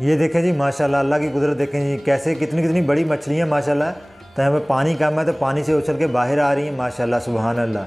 ये देखें जी, माशाल्लाह, अल्लाह की कुदरत देखें जी, कैसे कितनी कितनी बड़ी मछलियाँ, माशाल्लाह। तो यहाँ पर पानी कम है तो पानी से उछल के बाहर आ रही हैं, माशाल्लाह सुबहान अल्लाह।